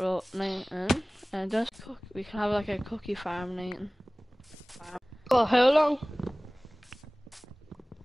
Well, Nathan, and just cook. We can have like a cookie farm, Nathan. Oh, how long?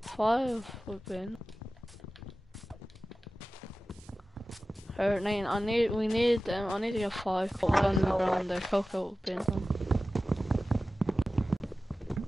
Five would be. Alright, Nathan, I need, we need, um, I need to get five on the ground there, cocoa on.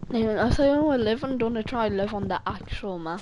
Nathan, I say when we live on, don't try live on the actual map?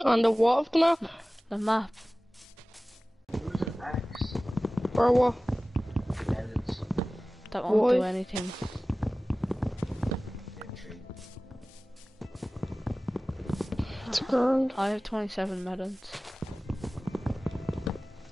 On the what of the map? The map. Or what? That won't do Why? anything. It's grand. I have 27 melons.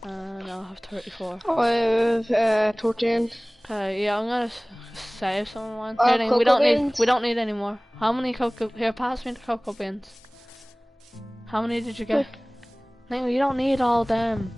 And I'll have 34. I have uh, 13. Okay, yeah, I'm gonna save someone. Uh, we don't need we don't need any more. How many cocoa? Here, pass me the cocoa beans. How many did you get? No, you don't need all them.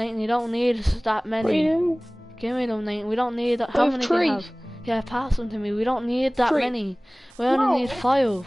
Nathan, you don't need that What are you many. Give me them, Nathan. We don't need that. How many do three. you have? Yeah, pass them to me. We don't need that Three. many. We only No. need five.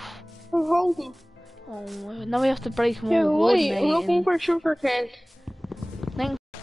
I'm holding. Oh, now we have to break more Yeah, wood, wait, I'm looking Nathan. for sugar cane.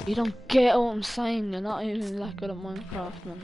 You don't get what I'm saying. You're not even that good at Minecraft, man.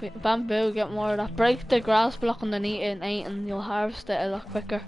Wait, bamboo, get more of that. Break the grass block underneath it and you'll harvest it a lot quicker.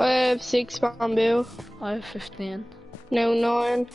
I have 6 bamboo. I have 15. No, 9.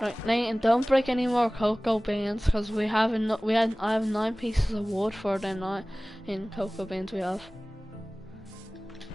Right, Nathan, don't break any more cocoa beans, cause we have we had I have nine pieces of wood for the night in cocoa beans we have.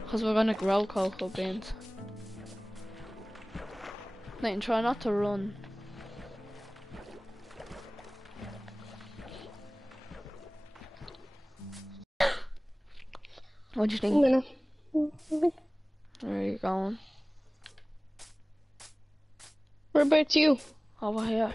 Cause we're gonna grow cocoa beans. Nathan, try not to run. What do you think? Where are you going? Where about you? Oh, Over here.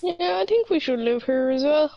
Yeah, I think we should live here as well.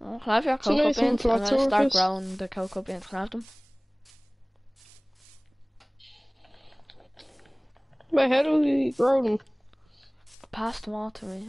Oh, I have your cocoa nice beans? Flat gonna start growing the cocoa beans. Can I have them? But how do we grow them? Pass them all to me.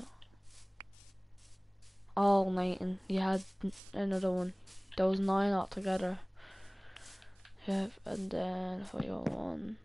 Oh, Nathan, you had another one. There was nine altogether. Yeah, and then for your one.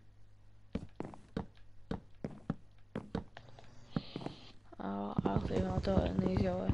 Oh, I'll see I'll do it an easier way.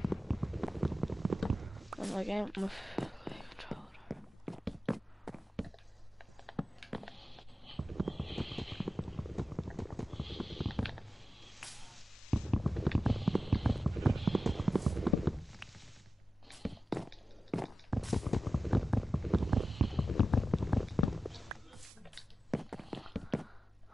My game, my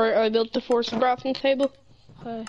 Alright, uh, I built the force crafting table. Okay.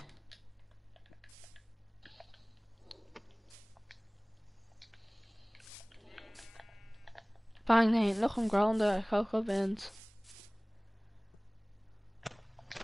Bang, Nathan, look, I'm growing the cocoa beans.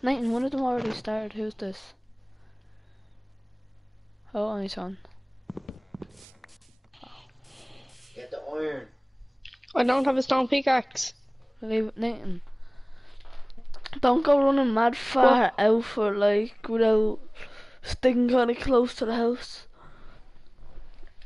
Nathan, one of them already started. Who's this? Oh, oh only son. Get the iron. I don't have a stone pickaxe. Leave it, Nathan. Don't go running mad far out for like without sticking kind of close to the house.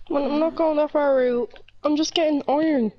Well, I'm not going that far out. I'm just getting iron.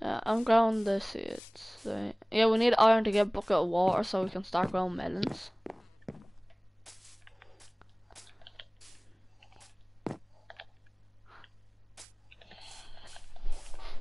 Yeah, I'm growing the seeds. Right. Yeah, we need iron to get a bucket of water so we can start growing melons.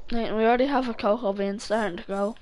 Right, we already have a cocoa bean starting to grow.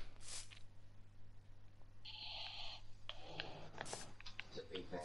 It's a big man.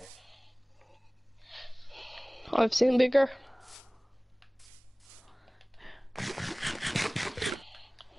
I've seen bigger.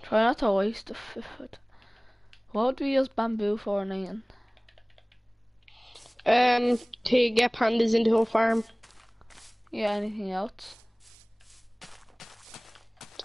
Try not to waste the food. What would we use bamboo for, Nathan? Um, to get pandas into a farm. Yeah, anything else?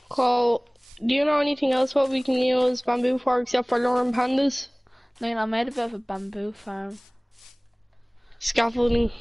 Call. Do you know anything else what we can use bamboo for except for luring pandas? Nathan, I made a bit of a bamboo farm. Scaffolding.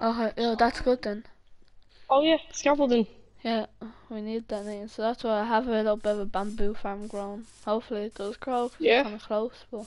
Okay, yeah, that's good then. Oh yeah, scaffolding. Yeah, we need that Nathan. So that's why I have a little bit of a bamboo farm grown. Hopefully it does grow. 'cause Yeah. Kind of close, but.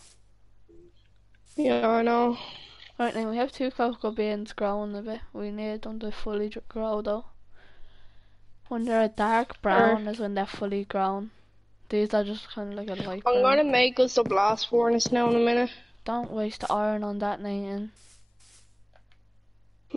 Yeah, I know. Right now we have two cocoa beans growing a bit. We need them to fully grow though. When they're a dark brown is when they're fully grown. These are just kind of like a light I'm brown. gonna make us a blast furnace now in a minute. Don't waste the iron on that, Nathan.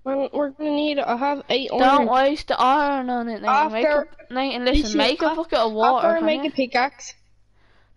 Man, we're gonna need it. I have eight Don't iron. waste the iron on it, Nathan. Make a, Nathan, listen, make a bucket of water, After I make you? a pickaxe,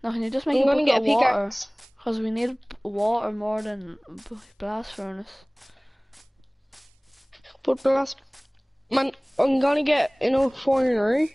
No, can you just make I'm a bucket get a of water? pickaxe. Because we need water more than blast furnace. But blast, man, I'm gonna get enough iron. right?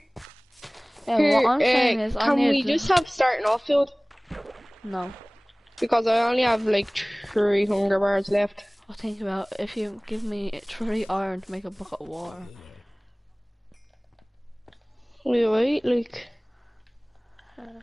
Yeah, Here, what I'm saying uh, is I can we just have starting off field? no. Because I only have like three hunger bars left. I'll think about if you give me three iron to make a bucket of water. Wait, wait, like. Uh,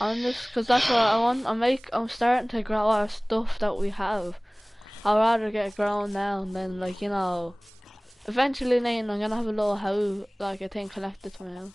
I'm just because that's what I want. I make. I'm starting to grow our stuff that we have. I'd rather get it grown now than like you know. Eventually, then I'm gonna have a little house, like a thing collected to my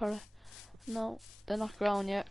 house. No, they're not grown yet.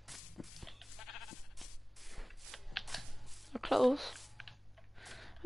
They're close.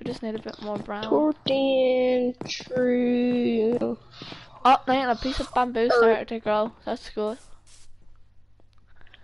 Just need a bit more brown. 14 tree. Oh, now a piece of bamboo started to grow. That's good.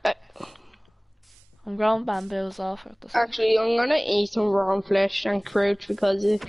Uh, I'm growing bamboos off at the same Actually, I'm gonna eat some raw flesh and crouch because it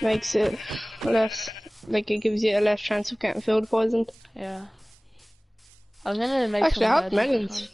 makes it less, like it gives you a less chance of getting food poisoned. Yeah. I'm gonna make Actually, some I have melons.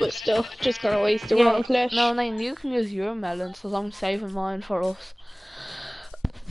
But still, just gonna waste the Yeah, raw flesh. No, Nate, you can use your melons because I'm saving mine for us.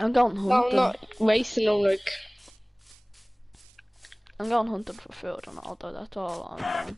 I'm going No, I'm not wasting them, like. I'm going hunting for food and all that. That's all I'm doing.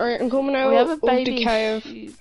Alright, I'm coming out We have a baby the cave. sheep.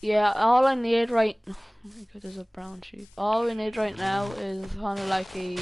Yeah, all I need right. Oh my god, there's a brown sheep. All we need right now is kind of like a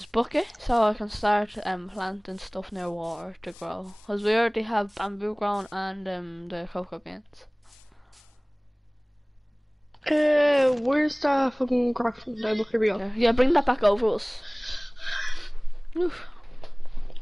just bucket, so I can start um planting stuff near water to grow. Cause we already have bamboo grown and um the cocoa beans. Uh, where's the fucking crafting table? Here we go. Yeah, yeah, bring that back over us. Oof.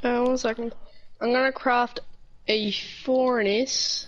Uh, one second. I'm gonna craft a furnace.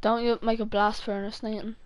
Don't you make a blast furnace, Nathan?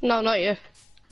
No, not yet.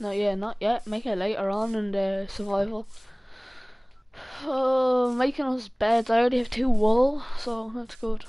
No, yeah, not yet. Make it later on in the survival. Oh, making us beds. I already have two wool, so that's good.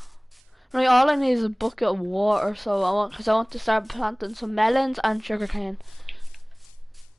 Right, all I need is a bucket of water, so I want, cause I want to start planting some melons and sugarcane.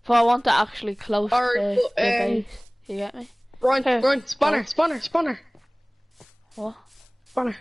So I want to actually close the, but, the um, base. You get me? Run, Here. run, spawner, Go. spawner, spawner, What? spawner,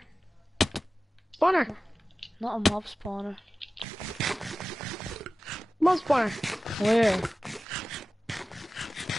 spawner, Not a mob spawner. mob spawner. Where?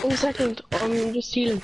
One second, I'm just healing.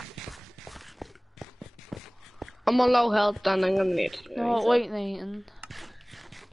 I'm on low health and I'm gonna need. it. No, wait, Nathan.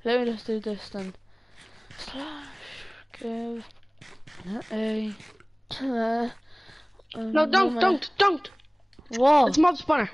Let me just do this then. Slash give a. Uh, No, don't, don't, don't. What? It's mob spawner.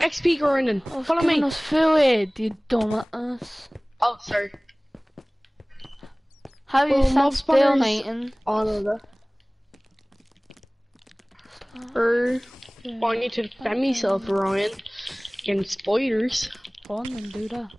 XP grinding. I was Follow me. us food, you dumbass. Oh, sorry. How you Well, stand mob still, Nathan? All of that. Er, well, I need to defend myself, Ryan. Against spiders. Go on and do that.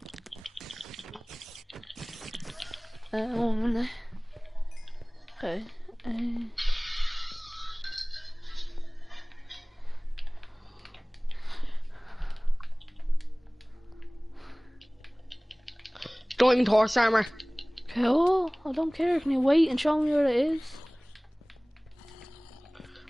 Um, okay. Uh, Diamond horse armor. Cool. I don't care. Can you wait and show me where it is?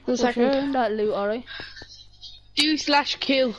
One second. that loot, alright? Do slash kill.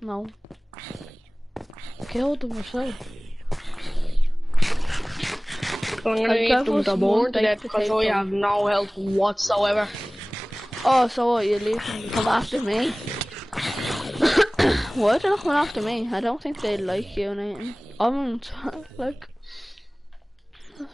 No. Kill them yourself. I'm gonna give them the bait dead because I have no health whatsoever. Oh, so what? You leave them to come after me? Why they're not coming after me? I don't think they like you, Nathan. I'm t- like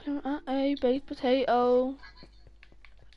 looking at a baked potato.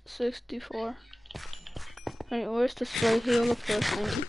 Sixty-four. Right, where's the spray heal up first, Nathan?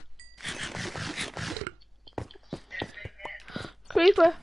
Creeper.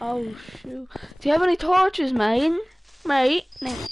Oh shoot. Do you have any torches, mate? Mate, Nate.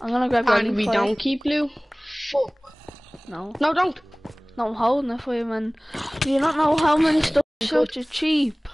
I'm gonna grab your And we don't keep blue. Fuck. No. No, don't. No, I'm holding it for you, man. Do you not know how many stuff is such a cheap?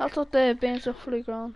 I thought the beans were fully grown.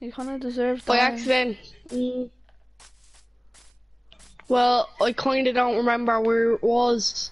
You kinda deserve By that. accident. Mm. Well, I kinda don't remember where it was.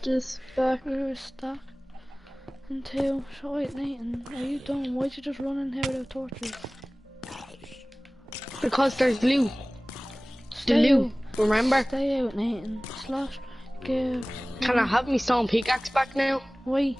Just back. We were stuck until. So wait, Nathan, are you done? Why'd you just run in here without torches? Because there's loot. The Stay loot. Remember? stay out, Nathan. Slash, give. Can I have me stone pickaxe back now? Wait.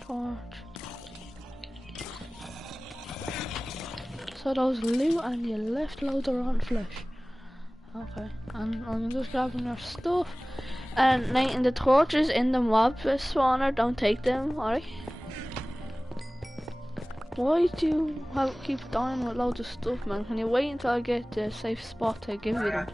Torch. So those loot and you left loads of rotten flesh. Okay, and I'm just grabbing your stuff. And Nathan, the torches in the mob spawner, don't take them, alright? Why do you have, keep dying with loads of stuff, man? Can you wait until I get to a safe spot to give you them?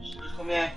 Just come here.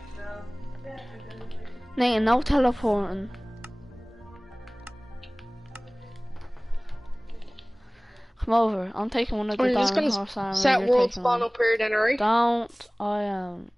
Nathan, no teleporting. Come over. I'm taking one of the I'm just diamond gonna horse. Set you're world spawn up here then, alright? Don't. I am.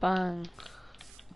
Bang.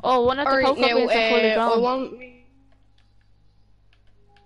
Oh, one of the cocoa now, beans are fully uh,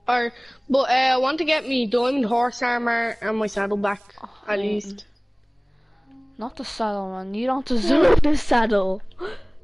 Or, but uh, I want to get me diamond horse armor and my saddle back, at Nathan. least. Not the saddle, man. You don't deserve the saddle.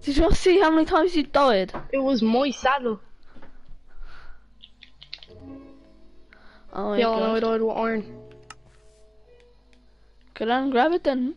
Did you see how many times you died? It was my saddle. Oh my Y'all know I god. died with iron. Go down and grab it then.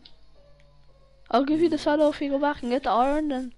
I'll give you the saddle if you go back and get the iron then.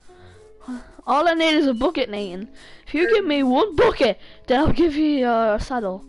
All I need is a bucket, Nathan. If you give me one bucket, then I'll give you your saddle.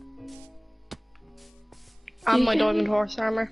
And You my diamond horse armor.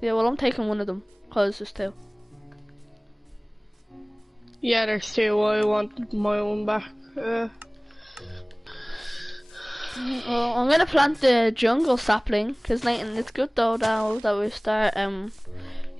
Yeah, well I'm taking one of them, cause there's two. Yeah, there's two. I want my own back. Uh, Well, I'm gonna plant the jungle sapling, cause Nathan, it's good though now that we start, um,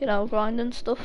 you know, grinding stuff.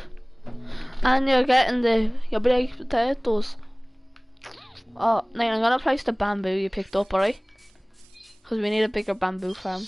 And you're getting the, your big potatoes. Oh, Nathan, I'm gonna place the bamboo you picked up, alright? Cause we need a bigger bamboo farm.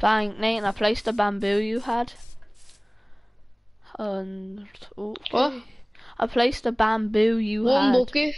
Bang, Nathan, I placed the bamboo you had. And, okay. What? I placed the bamboo you one had. bucket.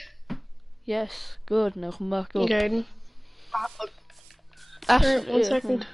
Yes, good. Now come back up. Okay. then. Ash- Alright, one yeah, second.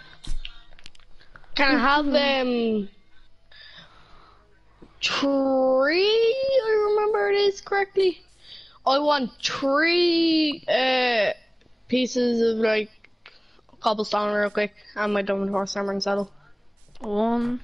Can I have um three? I remember it is correctly. I want three uh pieces of like cobblestone real quick and my diamond horse armor and saddle. One.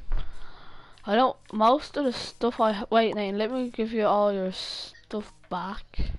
I don't. Most of the stuff I wait, Nathan. Let me give you all your stuff back.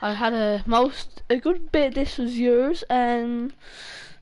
I had a most a good bit. This was yours, and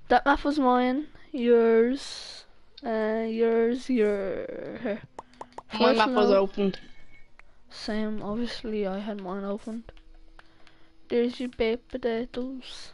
that map was mine. Yours, uh, yours, your. My map was opened. Same. Obviously, I had mine opened. There's your baked potatoes.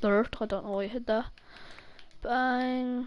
Dirt. I don't know why I hit that. Bang.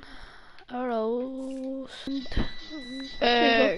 Arrows. Uh,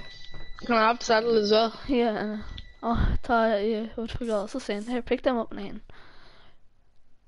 can I have the saddle as well? Yeah. Oh, I thought you would forget also saying here, pick them up, Nathan.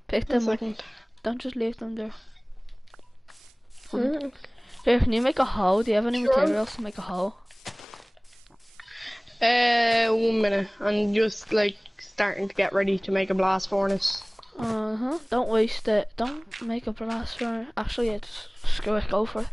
Pick them up. Don't just leave them there. Mm. Here, can you make a hoe? Do you have any Sure. materials to make a hoe? Uh, one minute. I'm just like starting to get ready to make a blast furnace. Uh huh. Don't waste it. Don't make a blast furnace. Actually, yeah, just screw it. Go for it.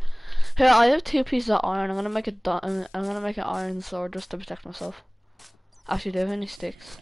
Here, I have two pieces of iron. I'm gonna make a I'm gonna make an iron sword just to protect myself. Actually, do you have any sticks?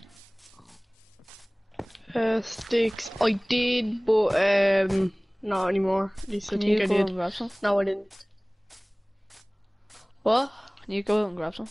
Uh, sticks. I did, but um, not anymore. At least I Can you think go I and did. grab some? No, I didn't. What? Can you go and grab some?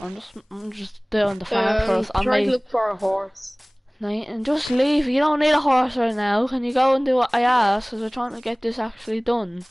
I'm just I'm just doing the farm Um, first. I'm may to look for a horse. Night and just leave. You don't need a horse right now. Can you go and do what I asked? Because we're trying to get this actually done.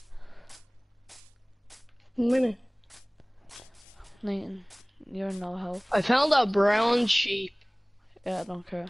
One minute. Nathan, you're in no help. I found a brown sheep. Yeah, I don't care.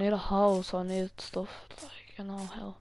I need a hoe, so I need stuff like you know help.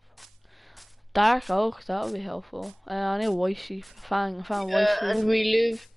Dark oak, that would be helpful. Uh, I need a white sheep. I found, found white Uh, and we live,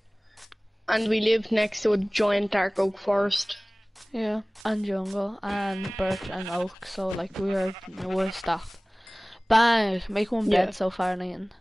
and we live next to a giant dark oak forest. Yeah, and jungle, and birch and oak. So like we're we're stacked. Bang! Make one Yeah. bed so far, Nathan.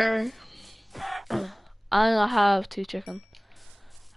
Alright. And I have two chicken.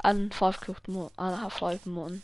And five cooked mutton. And I have five mutton.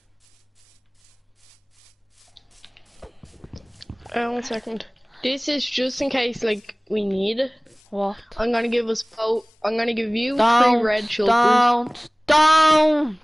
Uh, one second. This is just in case, like, we need it. What? I'm gonna give us both. I'm gonna give you Don't, three red shulkers. don't, don't!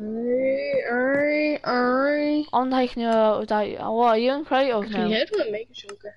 Alright, alright, alright. I'm taking you out that. What, are you in creative Can now? you hit one make a shulker?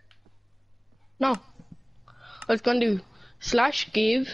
No. I was gonna do slash give,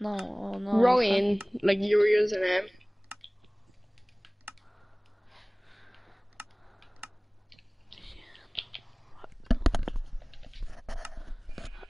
No, oh no. row in, like your username.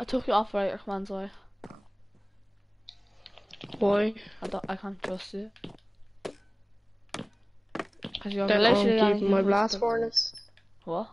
I took your operator commands away. Boy, I don't, I can't trust you. Cause you're then literally I'm gonna keeping my blast furnace. What?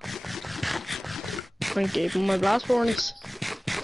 I'm keeping my blast furnace.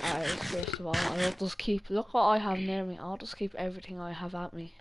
Alright, first of all, I'll just keep, look what I have near me, I'll just keep everything I have at me.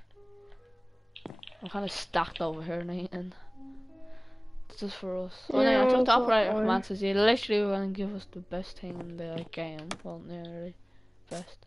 I'm kinda stacked over here, Nathan. This is for us. Well, Yeah, Nathan, I took well, the it's operator fine. command says you literally were gonna give us the best thing in the game. Well, nearly best.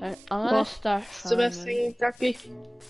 Right, I'm gonna What? start It's the best farming. thing exactly.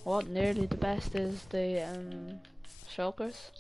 What nearly the best is the um shulkers.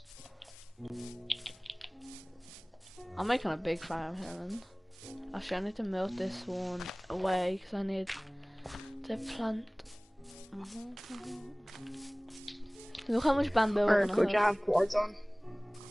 I'm making a big farm here, man. Actually, I need to melt this one away because I need to plant. Look how much bamboo we're Or could you have. have quartz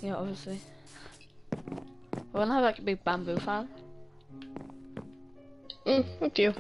Yeah, obviously. We're gonna have like a big bamboo farm. Mm, up to you.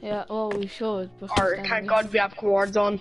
Yeah, well we should. Or thank God we have cords on.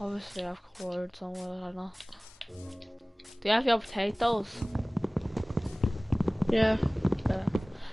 Obviously, I have cords on whether or not. Do you have your potatoes? Yeah.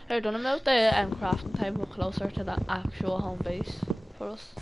Here, do you want to move the um, crafting table closer to the actual home base for us?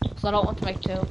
Because I don't want to make two.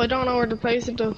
I don't know where to place it though.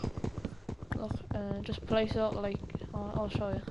Look, uh, just place it like, I'll, I'll show you.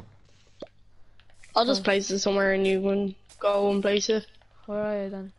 I'll just Oh. place it somewhere and you can go and place it. Where are you then?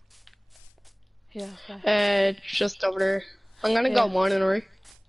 Yeah, okay. Uh, just over there. I'm gonna go mining, alright?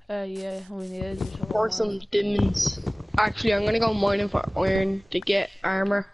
Uh, yeah, we need Or some diamonds. Actually, I'm gonna go mining for iron to get armor.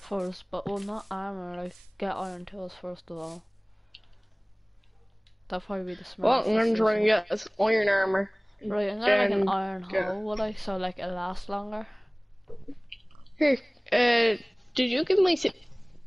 First, but well, not armor, like, get iron tools first of all. That'll probably be the Well, smartest. I'm gonna try and decision. get this iron armor. Right, I'm gonna make an iron hoe, would I? So, like, it lasts longer. Here, uh, did you give me?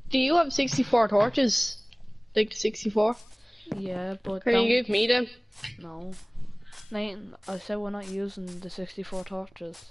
Do you have 64 torches? Like 64? Yeah, but Can you give me them? no. Nathan, I said we're not using the 64 torches.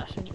I that.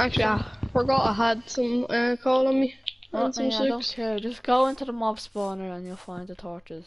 Actually, I forgot I had some uh, coal on me. Oh, And some yeah, I don't care. Just go into the mob spawner and you'll find the torches.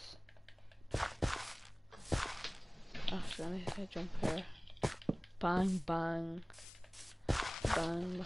Actually, I need to jump here. Bang, bang. Bang,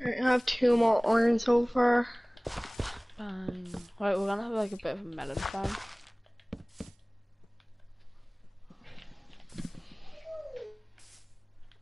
bang. I have two more iron so far. Bang. Right, we're gonna have like a bit of a melon farm.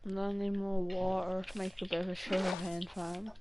And I need more water to make a bit of a sugar cane farm.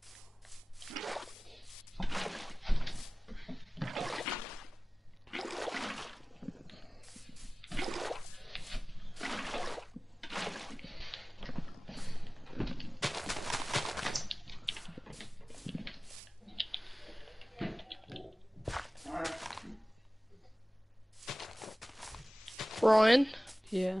Ryan, Yeah.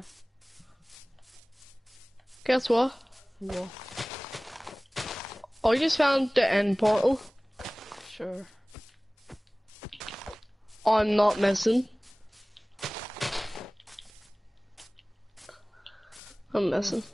guess what? What? I just found the end portal. Sure. I'm not missing. I'm missing.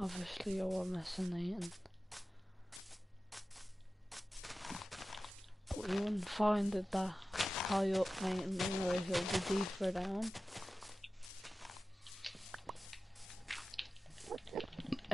Obviously you're missing Nathan. But you wouldn't find it that high up Nathan anyway, he'll be deeper down.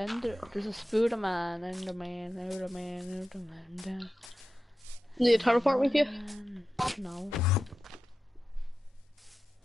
Ender, there's a Spooderman, Enderman, Enderman, Enderman. Need to teleport with you? No.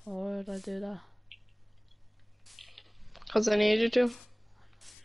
Or would I do that? Because I need you to.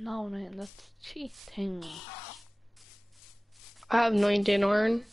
No, Nathan, that's cheating. I have 19 iron.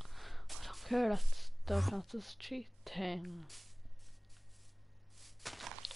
I don't care, that's, that's not just cheating.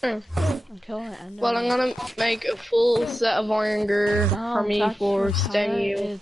Oh. I'm it and Well, I'm gonna make a full set of iron gear for me for you.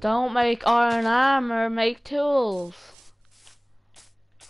Don't make iron armor, make tools.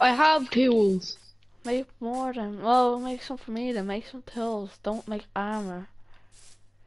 I have tools. Make more than, well, make some for me then, make some tools. Don't make armor.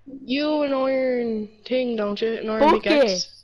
You an iron thing, don't you? An iron Bucket. pickaxe.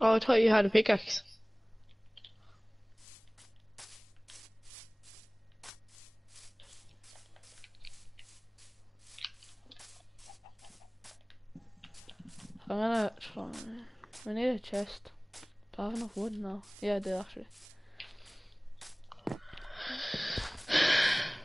Oh, I thought you had a pickaxe. I'm gonna, try- we need a chest. Do I have enough wood now? Yeah, I do actually.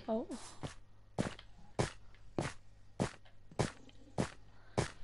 Oh.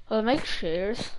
Well, make shears.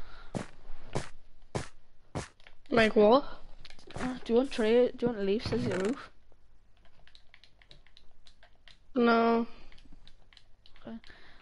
Like what? Uh, do you want tree? Do you want leaves as your roof? No.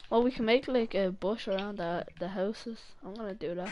Well, we can make like a bush around the the houses. I'm gonna do that.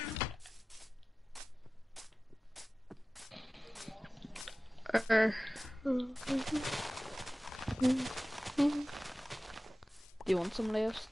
Do you want some leaves?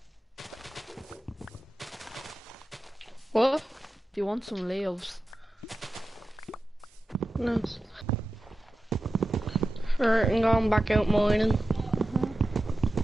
what? Do you want some leaves? No. Alright, I'm going back out mining.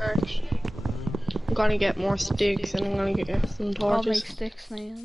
Alright. I'm mm-hmm. Gonna get more sticks and I'm gonna get some torches. I'll make sticks now.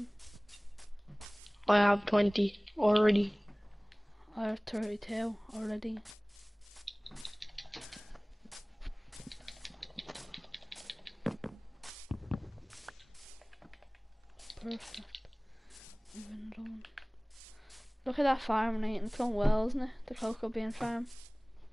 I have 20 already. I have 32 already. Perfect. Look at that farm, Nate. It's going well, isn't it? The cocoa bean farm.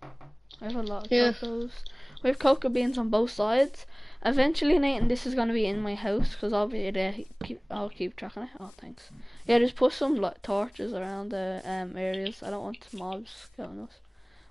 I have a lot of Yeah. cocos. We have cocoa beans on both sides. Eventually, Nathan, this is gonna be in my house because I'll be there. Keep, I'll keep tracking it. Oh, thanks. Yeah, just put some like torches around the um areas. I don't want mobs killing us.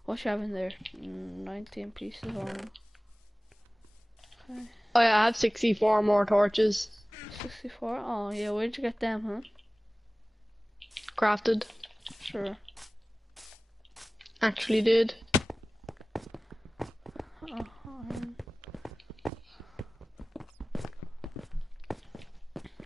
What you have in there? Mm, Nineteen pieces on Oh yeah, I have 64 more torches sixty-four. Oh yeah, where'd you get them, huh? crafted. Sure. Actually did. Oh, um,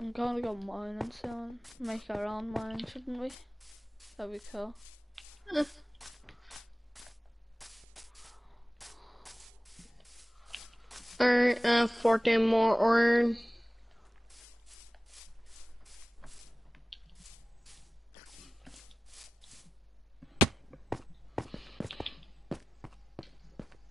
I'm gonna go mining soon. Make our own mine, shouldn't we? That'd be cool. Alright, uh, 14 more iron.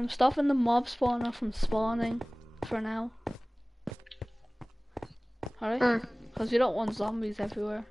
Nate, I'm stopping the mob spawner from spawning for now. Alright? Uh, Because you don't want zombies everywhere.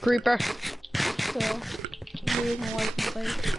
creeper. So, leave my white place.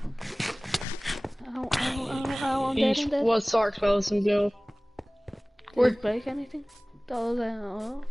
Ow, ow, ow, ow, I'm dead, Each I'm dead. was so close and blew. Did Where- it break anything? That was, uh,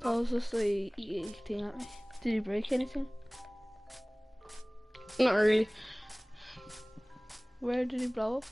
that was just a eating thing at me. Did you break anything? Not really. Where did he blow up?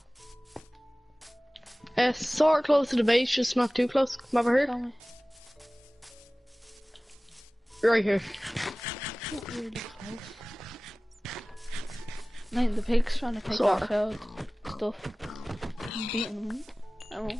Uh, sort close to the base, just not too close. Come over here. Tell me. Right here. Not really close. Nate, the pig's trying to take our food stuff. I'm beating him. Oh.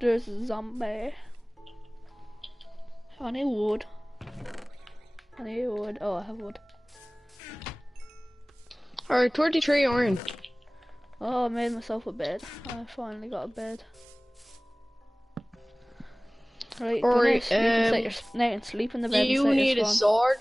There's a zombie. I need wood. I need wood. Oh, I have wood. Alright, 23 iron. Oh, I made myself a bed. I finally got a bed. Right, Alright, Denise, you can um, Nathan, sleep in the bed. and you need a sword?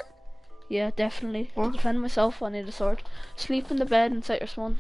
Yeah, definitely. To What? defend myself, I need a sword. Sleep in the bed and set your spawn.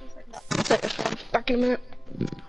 Set your spawn. Back in a minute.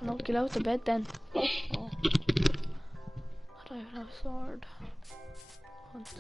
No, get out the bed then. Oh. I don't even have a sword. Once.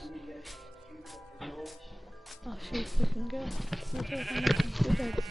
Oh shoot, we can go. Okay, I'm making two beds.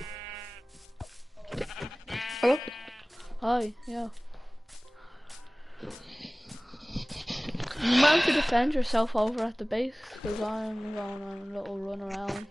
Hello? Hi, yeah. You might have to defend yourself over at the base, because I'm going on a little run around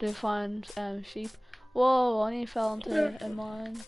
to find um, sheep. Whoa, I nearly fell into a mine.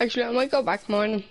Actually, I might go back mining.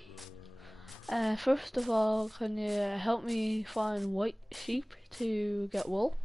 Uh, first of all, can you help me find white sheep to get wool?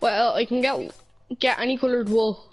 Well, I can get get any colored wool.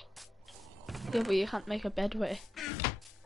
Yeah, but you can't make a bed with it.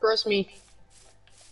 Trust me.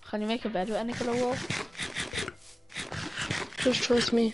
Can you make a bed with any colour wool? Just trust me.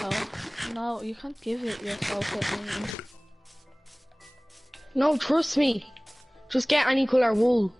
Oh, no, you can't give it yourself at me. No, trust me. Just get any color wool.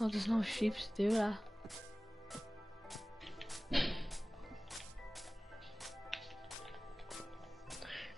Oh, there's no sheep to do that.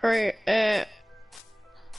Alright, uh,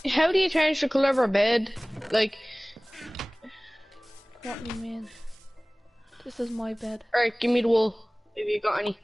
how do you change the color of a bed? Like, What do you mean? This is my bed. alright, give me the wool, if you got any.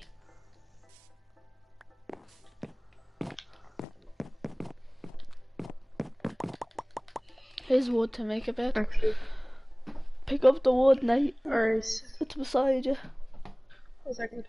Here's wood to make a bed. Actually, Pick up the wood, Nate. alright, It's beside you. a second.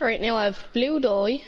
Alright, now I have blue dye.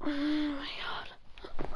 Oh my god.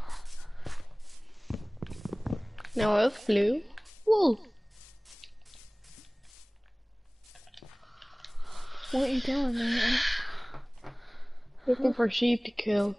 Now I have blue wool. What are you doing, mate? Looking for sheep to kill.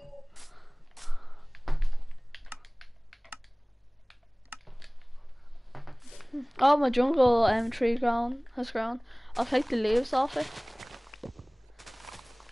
Oh, my jungle um, tree ground has grown. I'll take the leaves off it.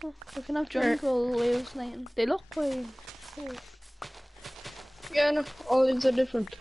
Oh, we can have jungle leaves, Nathan. They look quite cool. Yeah, no, all leaves are different.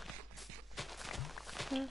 Yeah.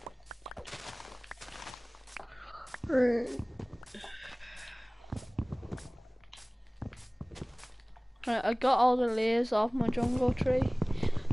Right. Right, I got all the leaves off my jungle tree.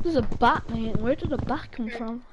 There's a bat, mate. Where did the bat come from?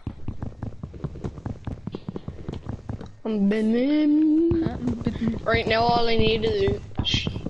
Right now, all I need is a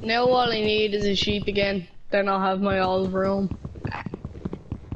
now all I need is a sheep again. Then I'll have my olive room.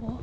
What?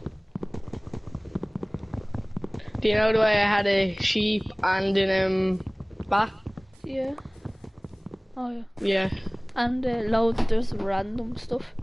Do you know the way I had a sheep and an um bat? Yeah. Oh yeah. Yeah. And uh, loads. There's random stuff.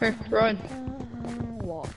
Here, run. Uh, what?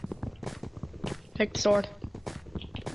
Take the sword.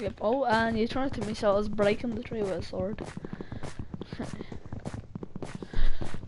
Yep. Oh, and you turned to me, so I was breaking the tree with a sword.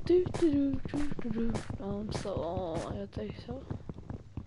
do, do, do, do, do, do. Um, so, oh, I think so.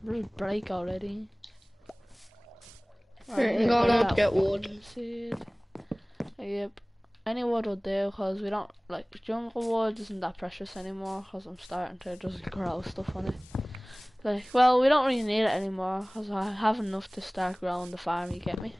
Really break already. Here, I'm Right, going out to get wood. seed. Yep. Any wood will do, because we don't, like, jungle wood isn't that precious anymore, because I'm starting to just grow stuff on it. Like, well, we don't really need it anymore, because I have enough to start growing the farm, you get me?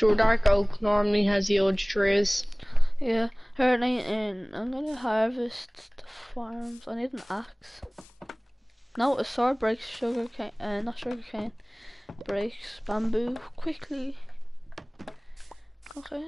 Sure, dark oak normally has huge trees. Yeah, here and I'm gonna harvest the farms. I need an axe. No, a sword breaks sugar cane, uh, not sugar cane. Breaks bamboo quickly. Okay,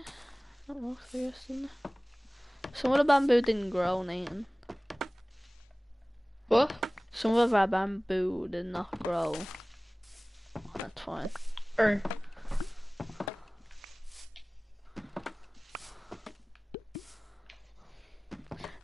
that works for us, didn't it? Some of the bamboo didn't grow, Nathan. What? Some of our bamboo did not grow. That's fine. Or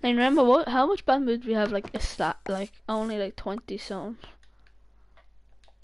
Now remember what? How much bamboo do we have? Like a stack, like only like twenty some.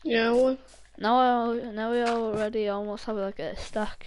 yeah, what? Now I now we already almost have like a stack.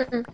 Er,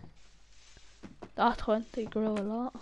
That twenty grow a lot.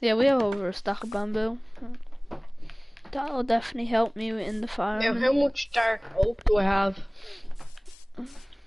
Yeah, we have over a stack of bamboo. That'll definitely help me in the farm. Now, how much dark oak do I have?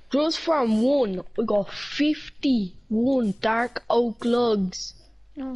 Just from one, we got 51 dark oak logs. No.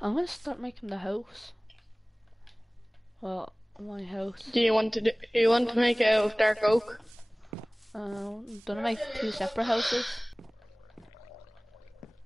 I'm gonna start making the house. Well, my house. Do you want to do, you want to make it out of dark oak? Um, gonna make two separate houses.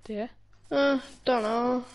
Yeah. Uh, don't know.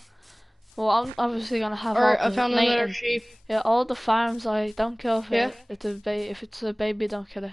Well, I'm obviously gonna have Or all I the found another sheep. Yeah, all the farms I don't kill if Yeah. it, it's a ba- if it's a baby, don't kill it.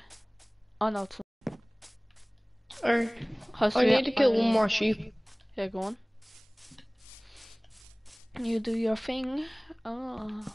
Oh no, it's Or I need to kill one more sheep. Yeah, go on. You do your thing. Oh,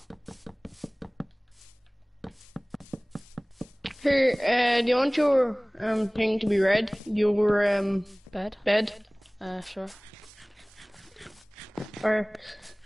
Here, uh, do you want your um thing to be red? Your um bed. bed? Uh, sure. Or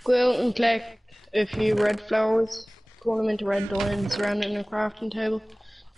go out and collect a few red flowers, pull them into red diamonds, surround it in a crafting table.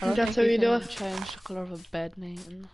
I And that's how you do it. Change the color of a bed, Nathan.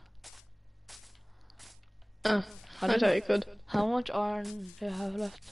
Oh, I I thought you could. How much iron do you have left?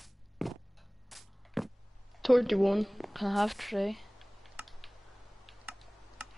31. Can I have three?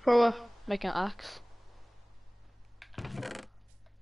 For what? Make an axe.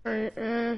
Alright, uh.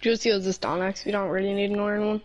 Just use the stone axe, we don't really need an iron one.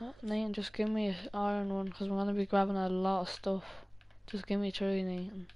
Uh, Nathan, just give me an iron one because we're gonna be grabbing a lot of stuff. Just give me three, Nathan.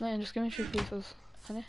Nathan, just give me three pieces. Can you?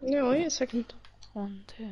No, wait a second. One, two, three.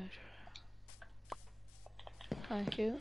Thank you.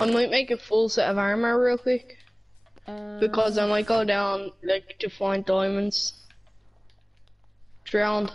I might make a full set of armor real quick. Uh, Because I might go down, like, to find diamonds. Drowned.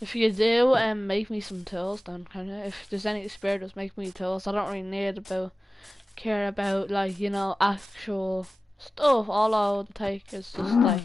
If you do, um, make me some tools then, can you? If there's any spare, just make me tools. I don't really need about, care about, like, you know, actual stuff. All I would take is just, like,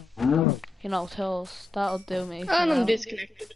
you know, tools. That'll do me. And I'm now, disconnected.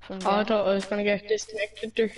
from Oh, I thought I was gonna get disconnected there.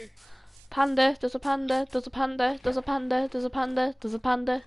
Panda, there's a panda, there's a panda, there's a panda, there's a panda, there's a panda.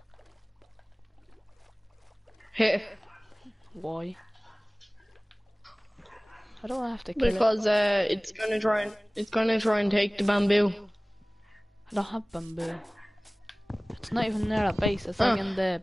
Hit. Why? I don't have to kill it. Because, uh, it's gonna try and, it's gonna try and take the bamboo. I don't have bamboo. It's not even near a base. It's like Oh. in the,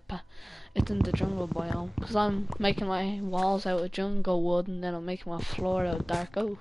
it's in the jungle biome. Cause I'm making my walls out of jungle wood, and then I'm making my floor out of dark oak.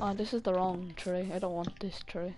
oh, this is the wrong tree. I don't want this tree.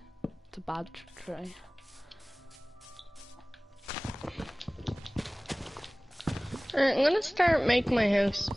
It's a bad tree. Alright, I'm gonna start make my house.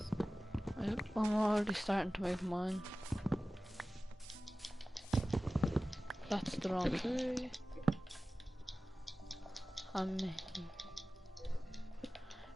I- I'm already starting to make mine. That's the wrong tree. I'm.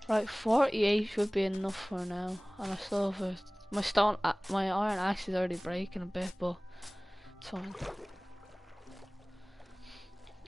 Right, 48 should be enough for now. And I still have a, my stone, my iron axe is already breaking a bit, but it's fine.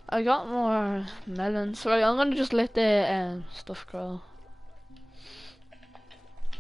I got more melons. Right, I'm gonna just let the um, stuff grow.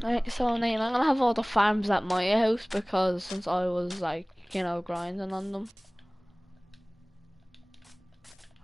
Right, so Nate, I'm gonna have all the farms at my house because since I was like, you know, grinding on them.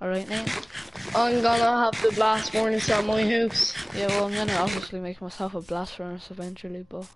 Alright, Nate? I'm gonna have the blast furnace at my house. Yeah, well, I'm gonna obviously make myself a blast furnace eventually, but.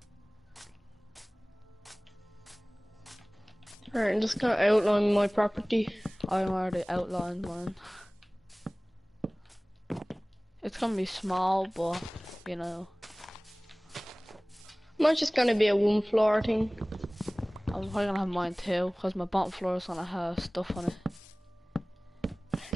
Alright, I'm just gonna outline my property. I'm already outlined mine. It's gonna be small, but, you know, Mine's just gonna be a one floor thing. I'm probably gonna have mine too, because my bottom floor is gonna have stuff on it.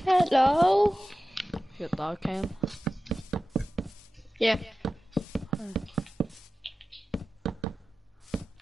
Hello? Your dog came. Yeah.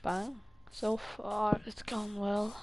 Bang. So far, it's gone well.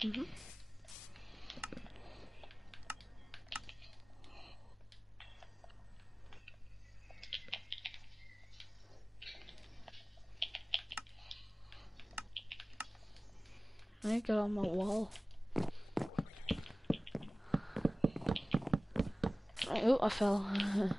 Mhm. I need to get on my wall. Oh, I fell.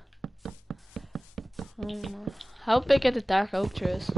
Um, How big are the dark oak trees?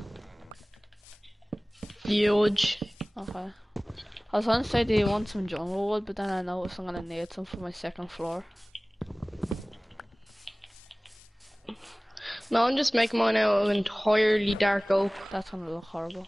Huge. Okay. I was gonna say, do you want some jungle wood, but then I noticed I'm gonna need some for my second floor. No, I'm just making mine out of entirely dark oak. That's gonna look horrible.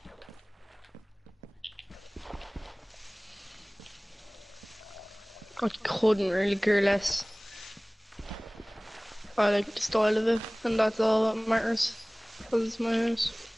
I couldn't really care less. I like the style of it, and that's all that matters. Because it's my house.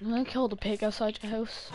I'm gonna kill the pig outside your house.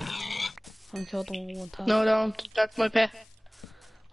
I killed them one time. No, don't. That's my pet.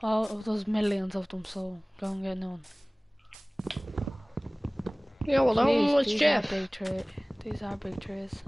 Oh, there's millions of them, so don't get a new one. Yeah, well, that one was these Jeff. Are big. These are big trees.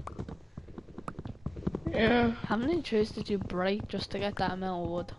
Yeah, How many trees did you break just to get that amount of wood?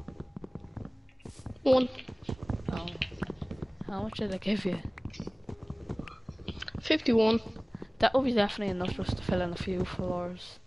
one. Oh. How much did it give you? 51. That will be definitely enough just to fill in a few floors.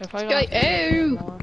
If I Guy- got to Ew. more.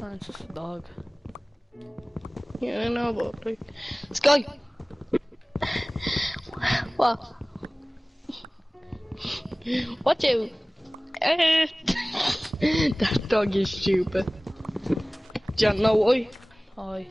Oh, it's just a dog. Yeah, I know about like Sky. What? Watch out! That dog is stupid. Do you know why? Hi.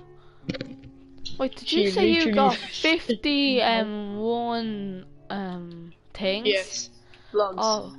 Wait, did you She say you got 50 um one um things? Yes. Logs. Oh,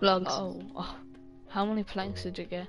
Logs. oh, oh. How many planks did you get?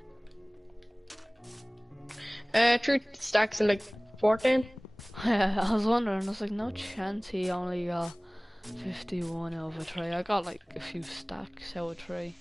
Uh, three stacks and like 14. Yeah, I was wondering, I was like, no chance he only got 51 over 3. I got like a few stacks out of 3.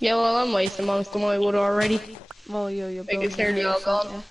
Yeah, well, I'm wasting most of my wood already. Well, you're, you're Like, it's building nearly all gone. you?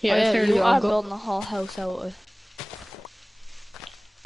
Yeah, oh, it's yeah, nearly you all are gone. building a whole house out of.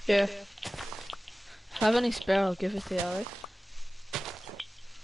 Yeah. If I have any spare, I'll give it to you, alright?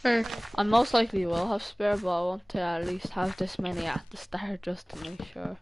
Uh, I most likely will have spare, but I want to at least have this many at the start just to make sure.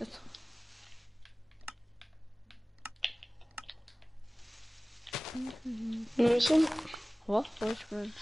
It's- there's some. What? Which one?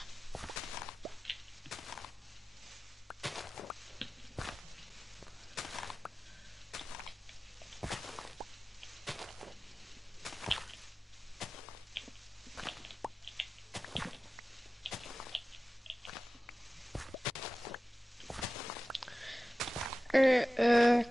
Uh, uh.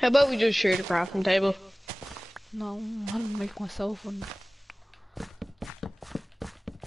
How about we just share the crafting table? No, I don't make myself one.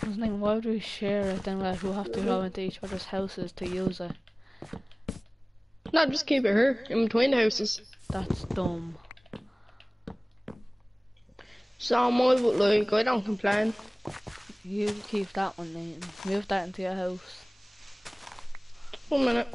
His name, why would we share it then like we have to go into each other's houses to use it? No, just keep it here in between the houses. That's dumb. So my but like I don't complain. You keep that one then. Move that into your house. One minute.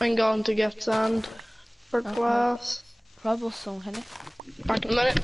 I'm going to get sand for Okay. glass. Cobblestone, honey. Back in a minute.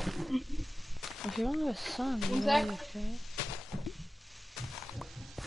If you want to get sun, you One know sec. you can.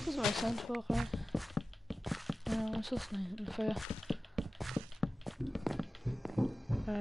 Doesn't make sense, but okay. Yeah, what's this name for you? Uh,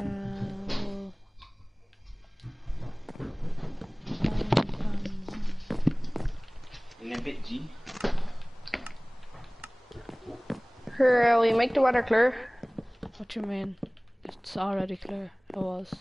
well, um, In a bit, G. Uh, we make the weather clear. what you mean? It's already clear. It was.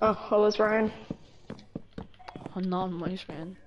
Oh, I was Ryan. Oh, not on my screen.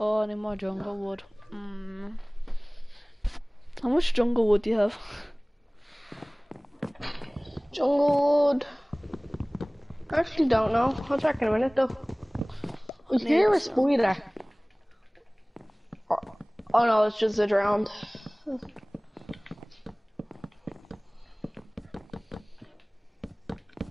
Oh, I need more jungle wood. Mm. How much jungle wood do you have? Jungle wood. I actually don't know. I'll check in a minute though. I hear a spider. Oh, no, it's just a drowned.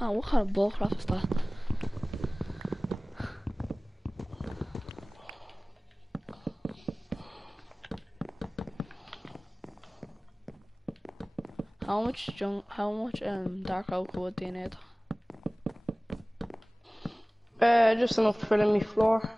Oh, what kind of bullcrap is that? How much jung? How much um dark oak wood do you need? Uh, just enough to fill in my floor.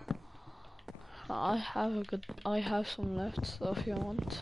I have a good. I have some left, so if you want.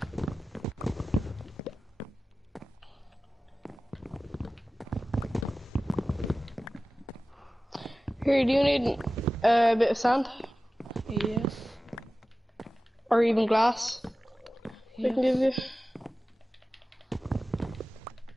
Here, do you need uh, a bit of sand? Yes. Or even glass? I can give you.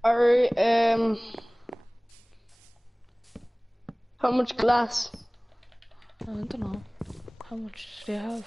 Or, um, how much glass? I don't know. How much do you have?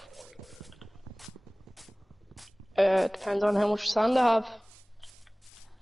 Uh, it depends on how much sand I have.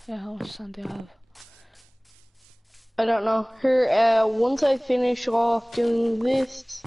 Yeah, how much sand do you have? I don't know. Here, uh, once I finish off doing this,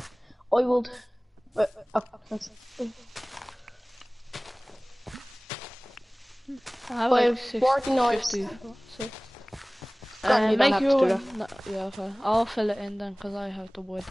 I will. Uh, oh, I have like, like 60, 40 knives. 50, so. uh, you make your, no, yeah, okay. I'll fill it in then, cause I have the wood.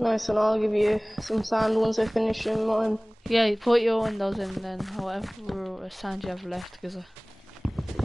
Nice, and I'll give you some sand once I finish doing mine. Yeah, you put your windows in then, whatever sand you have left, cause uh,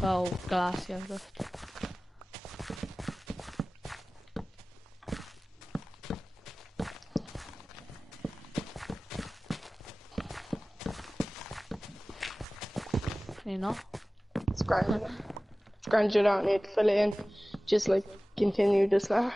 well, glass you have left. You know? It's grand. It's grand, you don't need to fill it in. Just like continue this there.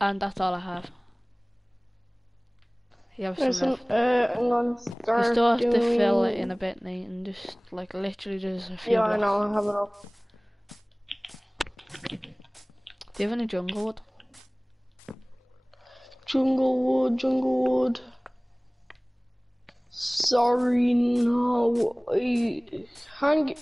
And that's all I have. You have some There's some, left. uh, I'm gonna You still have to fill it in a bit, Nate, and just like literally just a few Yeah, I know, I have enough. Do you have any jungle wood? Jungle wood, jungle wood. Sorry, no. I hang.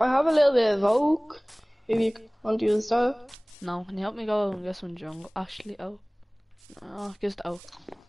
I have a little bit of oak. If you want to use that. No, can you help me go and get some jungle? Actually. Oh, just oak.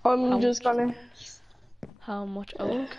I'm How just gonna. How much oak?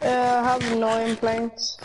Uh, I have nine planks.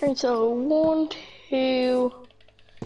And so one, two,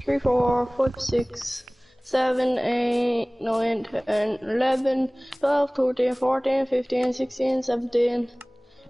three, four, five, six, seven, eight, nine, ten, eleven, twelve, thirteen, fourteen, fifteen, sixteen, seventeen,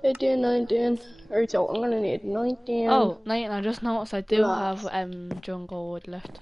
eighteen, nineteen. Alright, so I'm gonna need nineteen. Oh, Nate, I just noticed I do Glass. have um jungle wood left.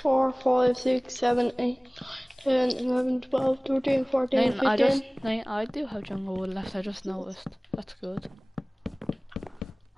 Four, five, six, seven, eight, ten, eleven, twelve, thirteen, fourteen, Nate, I fifteen. just Nate, I do have jungle wood left. I just noticed. That's good.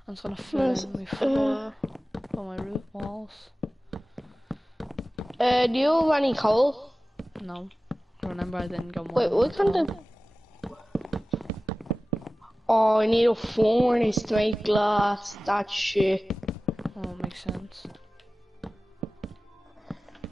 I'm just gonna fill Nice. in my floor on my root walls. Uh, do you have any coal? No, remember I didn't go. Wait, mining what kind at of? all. Oh, I need a furnace to make glass. That shit. Oh, makes sense.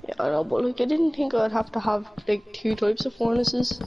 Yeah, I know, but like, I didn't think I'd have to have like two types of furnaces.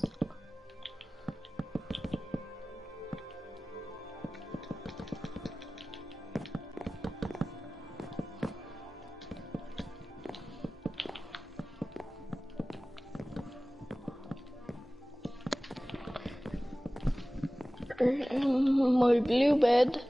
My blue bed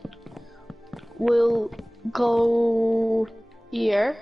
will go here.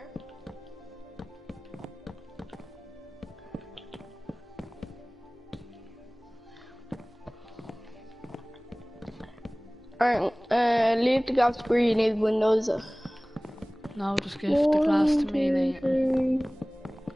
Alright, uh, leave the gaps where you need windows. No, just give the glass to me, One, three.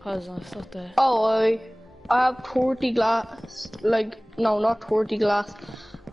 Cause I thought the Oh, I, I have 40 glass, like, no, not 40 glass.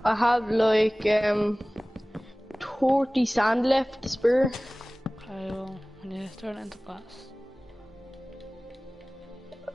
I have like, um, 30 sand left to spare. I will yeah, turn it into glass.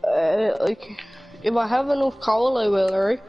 Uh, like, if I have enough coal, I will, alright?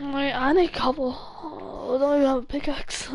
Wait, I need cobble. Oh, I don't even have a pickaxe.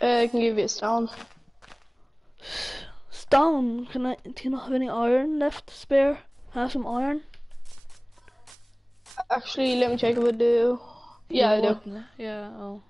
Uh, I can give you a stone. Stone, can I? Do you not have any iron left to spare? Have some iron? Actually, let me check if I do. Yeah, I do. Yeah. Oh.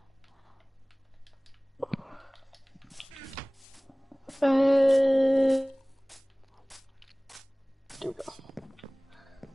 Uh, there we go.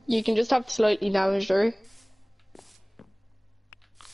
You can just have slightly damaged, alright?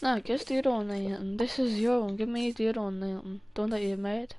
No, guess the other one, Nathan. This is your one. Give me the other one, Nathan. The one that you made.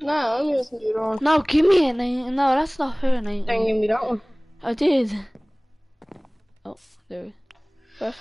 No, I'm using the other one. No, give me it, Nathan. No, that's not fair, Then Nathan. give me that one. I did. Oh, there we Perfect. Fair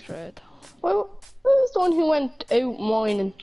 trade. Well, I was the one who went out mining.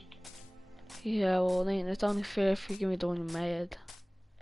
Yeah, well, then it's only fair if you give me the one you made.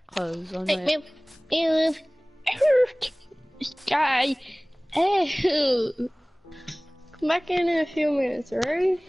Cause I'm not... move, move, hurt, sky, ew. Come back in in a few minutes, alright?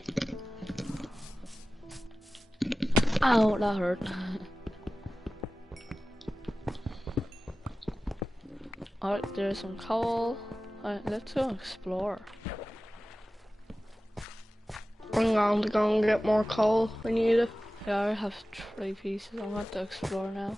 Ow, that hurt. Alright, there's some coal. Uh, let's go explore. I'm going to go and get more coal. I need it. Yeah, I have three pieces. I'm going to explore now.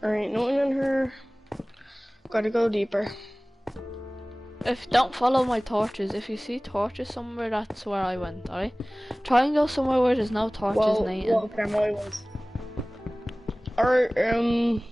Alright, no one in here. Gotta go deeper. If don't follow my torches, if you see torches somewhere, that's where I went. Alright. Try and go somewhere where there's no torches, Well, Nathan. if I was? Alright, um.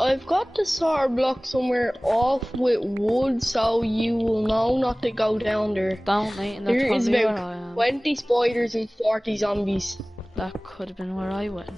I've got the solder block somewhere off with wood, so you will know not to go down there. Don't, Nathan. That's There is probably where I about am. 20 spiders and 40 zombies. That could have been where I went.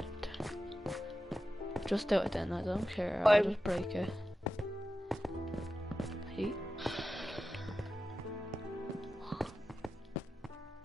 Just do it then, I don't care. I'll I'm- just break it.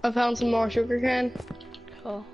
I found some more sugar cane. cool.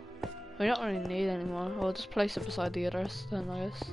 We don't really need any more. I'll just place it beside the others then, I guess.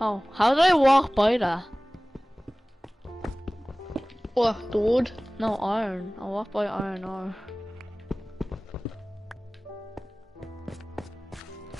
Oh, how did I walk by that? What, the wood? No, iron. I walked by iron ore.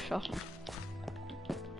Shocking.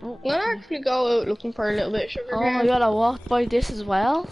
Oh, I'm gonna actually go out looking for a little bit of sugar oh my cane. god, I walked by this as well.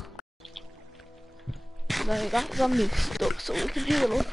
Now that zombie stuck so we can heal up.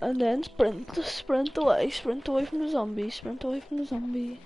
And then sprint, sprint away, sprint away from the zombie, sprint away from the zombie.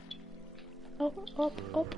Up, up, up.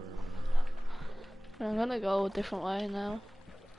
I'm gonna go a different way now.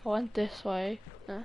I went this way. Yeah.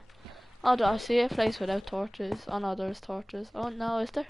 Oh, do I see a place without torches? Oh no, there's torches. Oh no, is there?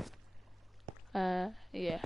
Uh, yeah.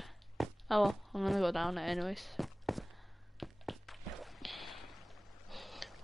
Oh well, I'm gonna go down it anyways.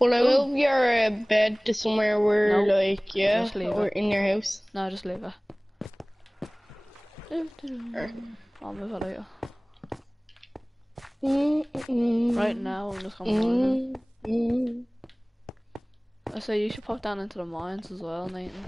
Well, I will your uh, bed to somewhere where, No. like, yeah, Just leave or it. in your house. No, just leave it. I'll move it later. Mm, mm, Right now, I'm just gonna Mm, mm. I say you should pop down into the mines as well, Nathan.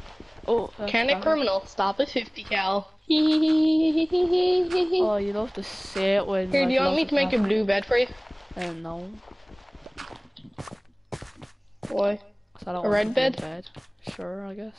Oh, Can a criminal stop at 50 cal? Here, Oh, you love to say it when. do like, you want me to make a blue bed for you? Uh, no, Why? 'cause I don't A red bed? bed. Sure, I guess.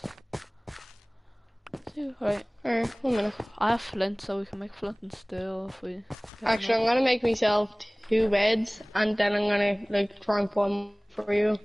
So, right, Alright, one minute. I have flint, so we can make flint and steel if we. Actually, I'm gonna make myself two beds, and then I'm gonna, like, try and 'em for you.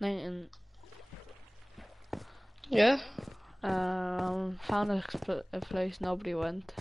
Nathan, Yeah? um, found a, a place nobody went.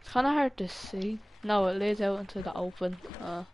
It's kind of hard to see. No, it lays out into the open. Uh,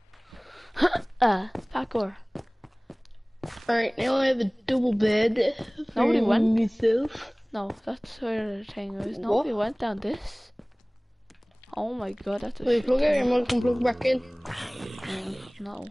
uh, parkour. Alright, now I have a double bed. Nobody went? myself. No, that's where the thing is. What? Nobody went down this. Oh my god, that's a Wait, plug out your mug and plug back in. Mm, No.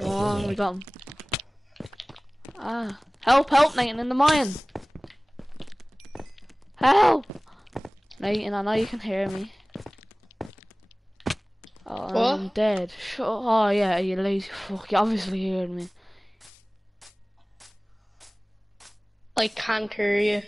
Wrong, we got him. Ah. Help, help, Nathan, in the mine! Help! Nathan, I know you can hear me. Oh, What? I'm dead. Shut Oh, yeah, you lazy fuck. You obviously heard me. I can't hear you.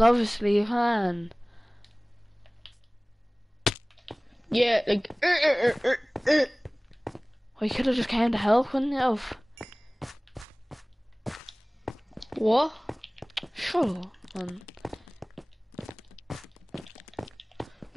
obviously you can. Yeah, like, uh, uh, uh, uh, uh. Well, you could have just came to help, couldn't you have? What? Sure. up,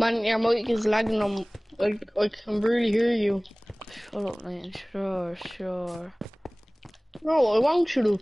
man. Man, your mic is lagging on. I, I can barely hear you. Shut up, Nathan. Sure, sure. No, I won't shut up.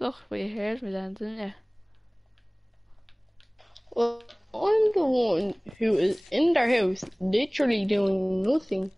Look, but you heard me then, didn't you? Well, I'm the one who is in their house, literally doing nothing.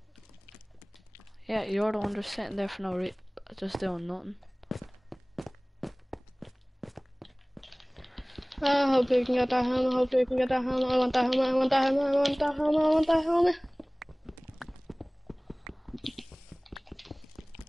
Yeah, you're the one just sitting there for no re- just doing nothing. I hope you can get that helmet, I hope you can get that helmet, I want that helmet, I want that helmet, I want that helmet, I want that helmet.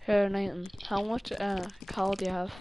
Here, Nathan, how much uh coal do you have?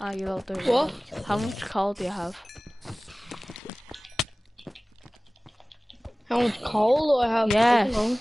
Ah, you don't do it. What? How much coal do you have? How much coal do I have? Yes. don't know.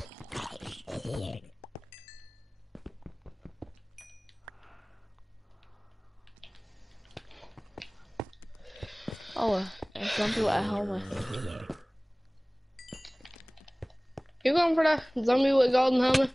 Oh, zombie with a helmet. You going for that zombie with a golden helmet?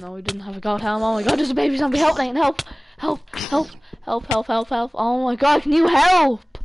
No, we didn't have a gold helmet. Oh my god, there's a baby zombie. Help, Nathan, help! Help, help, help, help, help, help. Oh my god, can you help?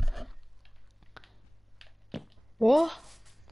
What?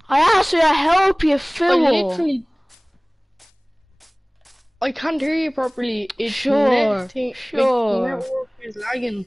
I asked you to help, you I fool! literally. I can't hear you properly. It's Sure, sure. Like, network is lagging.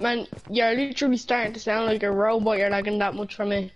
Man, you're literally starting to sound like a robot. You're lagging that much from me.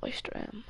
Boy stream.